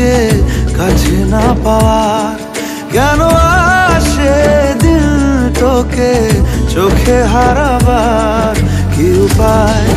তোকে কাছে না পাওয়ার কেন আসে দিল তোকে চোখে হারাবার? কি উপায়?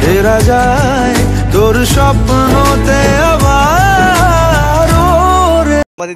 ফেরা যায় তোর স্বপ্নতে আবার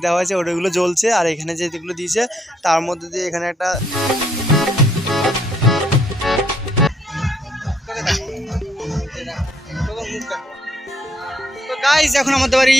দেওয়া হয়েছে, ওটাগুলো জ্বলছে, আর এখানে যেগুলো দিয়েছে, তার মধ্যে দিয়ে এখানে একটা তো গাইস এখন আমাদের বাড়ি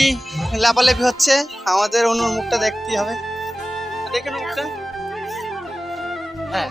লাপালাপি হচ্ছে। আমাদের অনুর মুখটা দেখতেই হবে। দেখেন মুখটা। হ্যাঁ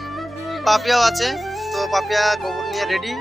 পাপিয়াও আছে। তো পাপিয়া গোবর নিয়ে রেডি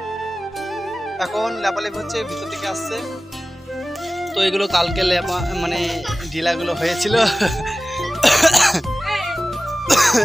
এখন লাপালাপি হচ্ছে ভিতর থেকে আসছে। তো এগুলো কালকে লেপা মানে ঢিলাগুলো হয়েছিল।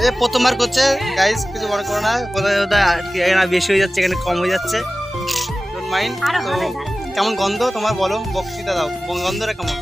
এ প্রথমবার করছে গাইস কিছু মনে করো না। কোথায় কোথায় এখানে বেশি হয়ে যাচ্ছে এখানে কম হয়ে যাচ্ছে। ডোন্ট মাইন্ড তো কেমন গন্ধ? তোমার বলো বক্তৃতা দাও। গন্ধটা কেমন?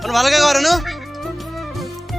কোনো ভালো করো না?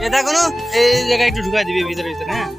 এ দেখো না এই জায়গায় একটু ঢুকাই দিবি ভিতরে ভিতরে হ্যাঁ?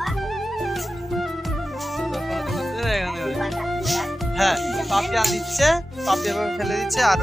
হ্যাঁ পাপিয়া দিচ্ছে পাপিয়া ফেলে দিচ্ছে আর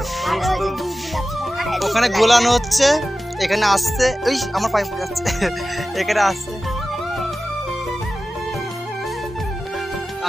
ওখানে গোলানো হচ্ছে এখানে আসছে ওই আমার পাইপ যাচ্ছে এখানে আসছে।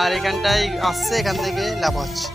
আর এখানটায় আসছে, এখান থেকে লাভ হচ্ছে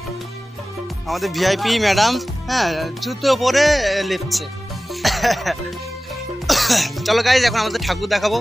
আমাদের ভিআইপি ম্যাডাম হ্যাঁ জুতো পরে লেপছে। চলো গাইজ এখন আমাদের ঠাকুর দেখাবো।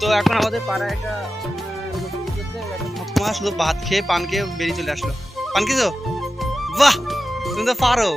তো এখন আমাদের পাড়ায় একটা শুধু ভাত খেয়ে পান খেয়ে বেরিয়ে চলে আসলো। পান খেয়েছো? বাহ, তুমি তো পারো।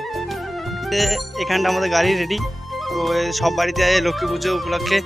এখানটা আমাদের গাড়ি রেডি তো সব বাড়িতে লক্ষ্মী পুজো উপলক্ষে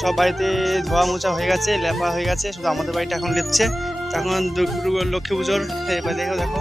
সব বাড়িতে ধোয়া মোছা হয়ে গেছে লেপা হয়ে গেছে, শুধু আমাদের বাড়িটা এখন লেপছে। এখন লক্ষ্মী পুজোর, এবার দেখো দেখো।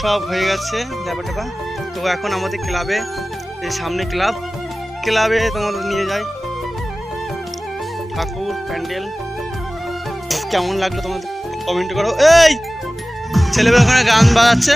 সব হয়ে গেছে লেপা টেপা তো এখন আমাদের ক্লাবে, এই সামনে ক্লাব। ক্লাবে তোমাদের নিয়ে যায় ঠাকুর, প্যান্ডেল। কেমন লাগল তোমাদের? কমেন্ট করো। এই! ছেলেমেয়ে ওখানে গান বাজাচ্ছে।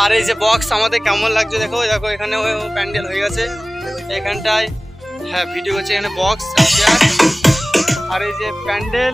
আর এই যে বক্স আমাদের কেমন লাগছে দেখো দেখো এখানে প্যান্ডেল হয়ে গেছে এখানটায় হ্যাঁ ভিডিও করছে এখানে বক্স আর এই যে প্যান্ডেল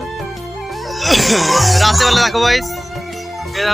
রাতেবেলা দেখো ভাই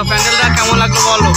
প্যান্ডেলটা কেমন লাগল বলো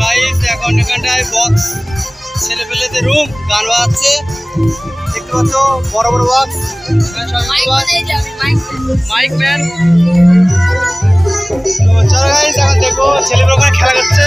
গাইস এখন এখানটায় বক্স ছেলেপেলেদের রুম গান বাজাচ্ছে দেখতে পাচ্ছ বড় বড় বক্স মাইক ম্যান চলো গাইস এখন দেখো ছেলেমেয়ে ওখানে খেলা করছে।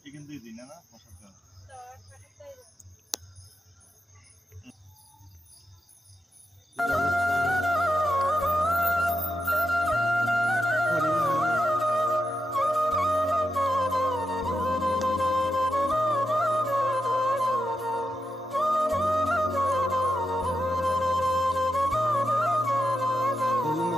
চিকেন দিয়ে দিই না না?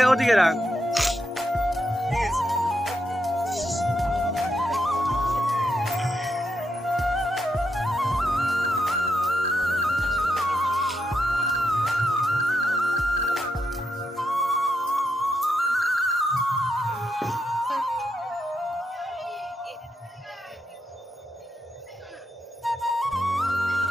ওদিকে ওদিকে রাখ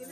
আর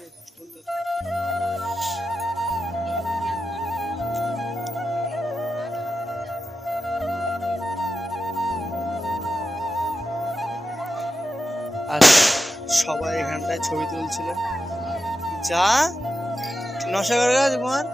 সবাই এখানটায় ছবি তুলছিল। যা নশা করে তোমার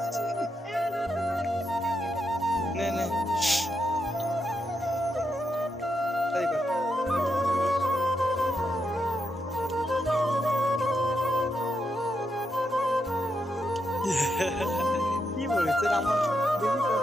কি বলেছে আমার দেখি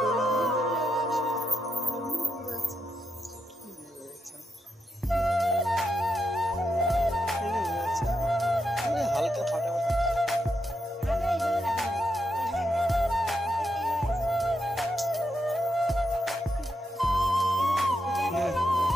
হালকা ফাটা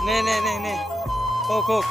নে নে নে নে হোক হোক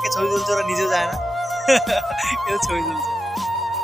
কাকে ছবি তুলছে ওরা নিজে যায় না। কেউ ছবি তুলছে।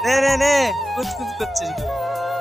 নে নে নে কুচ কুচ করছে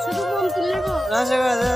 শুধু তুললে করে।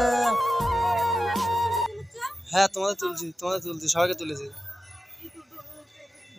হ্যাঁ তোমাদের তুলছি তোমাদের তুলছি সবাইকে তুলেছি।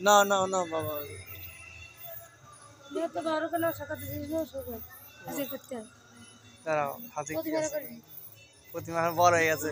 না না না বাবা। দাঁড়াও হাতে প্রতিমা বড় হয়ে গেছে।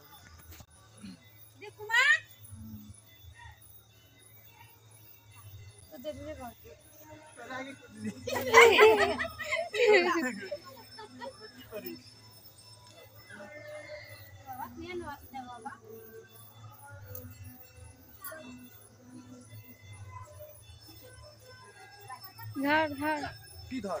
ধর ধর। কি ধর?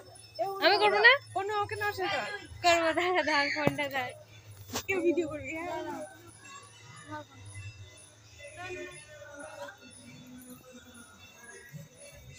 আমি করব না? কোনো ওকে না করব ধর ধর ফোনটা ধর। কেউ ভিডিও করবি হ্যাঁ।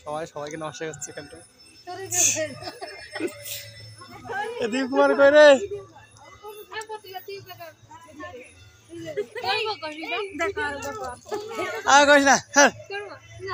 সবাই সবাইকে নষ্ট করছে এখানটা দীপ কুমার কই রে না দেখো আর কইস না হ্যাঁ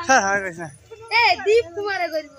হ্যাঁ আর কইস না এ দীপ কুমারে করব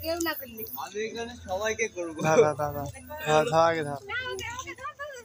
কেউ না করলি আমি এখানে সবাইকে করব আগে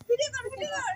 ভিডিও কর ভিডিও কর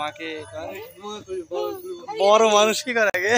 মাকে বড় মানুষ কি করে আগে?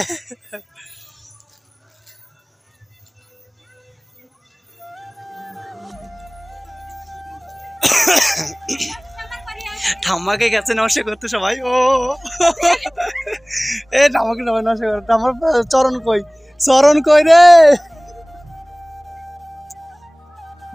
ঠাম্মাকে গেছে নষ্ট করতে সবাই, ও। এ আমাকে নয় নশো করে। আমার চরণ কই? চরণ কই রে?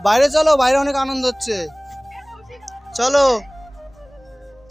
বাইরে চলো, বাইরে অনেক আনন্দ হচ্ছে। চলো।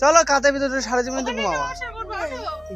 চলো কাতে ভিতরে সারা জীবন তো ঘুমাবা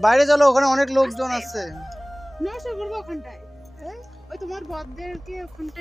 বাইরে চলো ওখানে অনেক লোকজন আছে।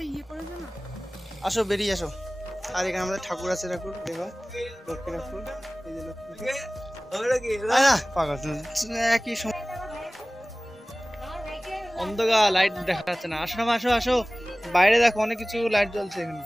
ইয়ে আসো বেরিয়ে আসো। আর এখানে আমাদের ঠাকুর আছে ঠাকুর। দেখো লক্ষ্মী ঠাকুর। এই যে লক্ষ্মী একই সময় অন্ধকার লাইট দেখা যাচ্ছে না। আসো না আসো আসো। বাইরে দেখো অনেক কিছু লাইট জ্বলছে এখানে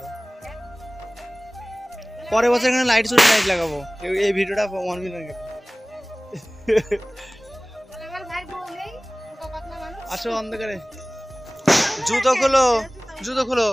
পরের বছর এখানে লাইট চুরি লাইট লাগাবো। এই- ভিডিওটা ওয়ান মিলিয়ন আসো অন্ধকারে। জুতো খোলো জুতো খোলো।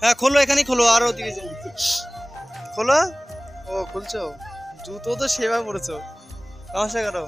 হ্যাঁ খোলো, এখানেই খোলো, আর ওদিকে খোলো? ও, খুলছো? জুতো তো সেবা পড়েছো নমস্কার করো।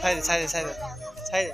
সাইডে সাইডে সাইডে সাইডে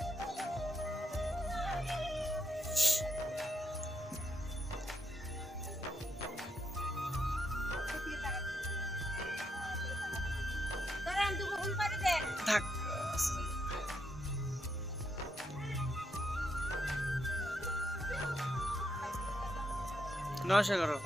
নমস্কার করো।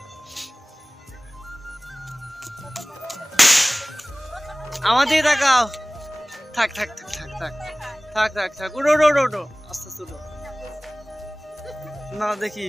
আমাদের তাকাও। থাক থাক থাক থাক থাক। থাক থাক থাক। উঠো উঠো উঠো উঠো। আস্তে আস্তে উঠো। না, দেখি।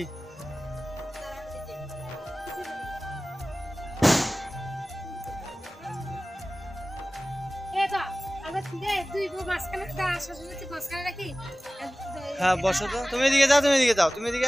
হ্যাঁ বসো তো। তুমি এদিকে যাও তুমি এদিকে যাও তুমি এদিকে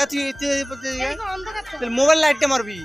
মোবাইল লাইটটা মারবি।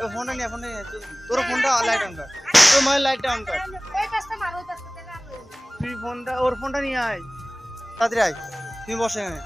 ওই ফোনটা নিয়ে ফোনটা নিয়ে তোর- ফোনটা লাইট অন কর। তোর মোবাইল লাইটটা অন কর। তুই ফোনটা ওর ফোনটা নিয়ে আয়। তাড়াতাড়ি আয়। তুমি বসে এখানে।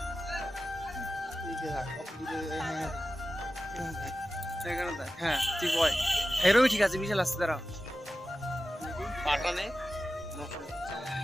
থাক। হ্যাঁ। তুই বয়। হেরোই ঠিক আছে বিশাল আসছে দাঁড়া পাটা নেই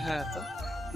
হ্যাঁ তো।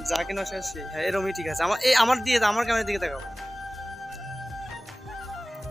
যা কিনা সে সে হ্যাঁ এরমই ঠিক আছে। আমার এই আমার দিয়ে আমার ক্যামেরার দিকে তাকাও।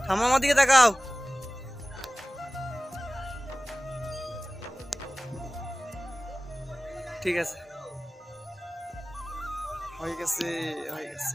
থামো আমার দিকে তাকাও। ঠিক আছে। হয়ে গেছে হয়ে গেছে।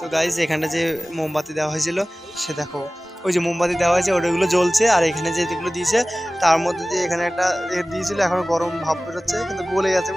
তো গাইজ এখানে যে মোমবাতি দেওয়া হয়েছিল সে দেখো ওই যে মোমবাতি দেওয়া হয়েছে ওটাগুলো জ্বলছে আর এখানে যে যেগুলো দিয়েছে তার মধ্যে দিয়ে এখানে একটা দিয়েছিল এখন গরম ভাব বেরোচ্ছে কিন্তু গলে গেছে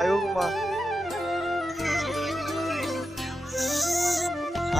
আয়ো মা।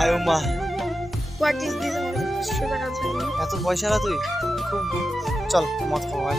আয়ো মা। এত পয়সা না তুই? খুব চল ভাই।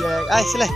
দেখ আয় ছেলে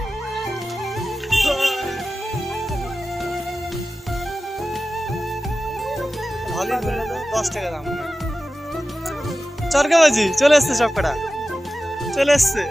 ভালোই হলো তো, দশ টাকা দাম। চরকাবাজি চলে এসছে সব কটা চলে এসছে।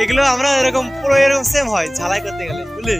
এগুলো আমরা এরকম পুরো এরকম সেম হয় ঝালাই করতে গেলে বুঝলি?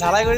ঝালাই করে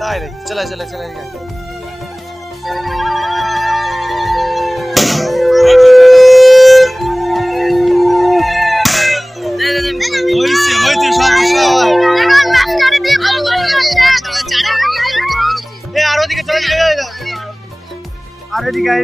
তাই রে চলে চলে চলে।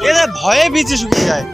এদের ভয়ে বিচে শুকিয়ে যায়।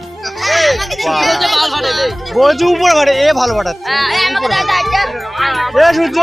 বলছি উপরে এ ভালো ফাটাচ্ছে এ সূর্য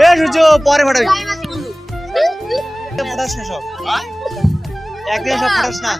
এ সূর্য, পরে ফাটাবি ফাটাস না সব একদিন সব ফাটাস না।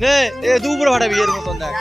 নে, এ দু উপরে এর মতন দেখ।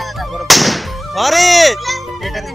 আরে! এখানে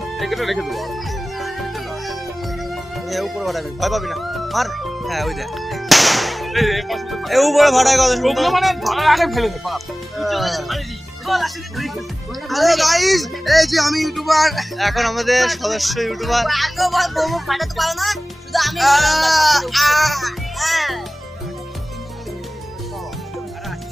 এ উপরে ভয় পাবি না। মার। হ্যাঁ ওই দেখ। উপরে মানে ভাড়া আগে ফেলে দে হ্যালো গাইস এই যে আমি ইউটিউবার। এখন আমাদের সদস্য ইউটিউবার।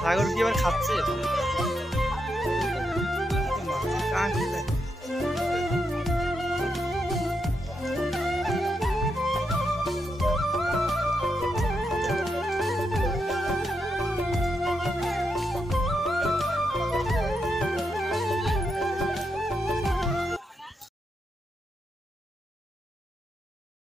ঠাকুর কি এবার খাচ্ছে?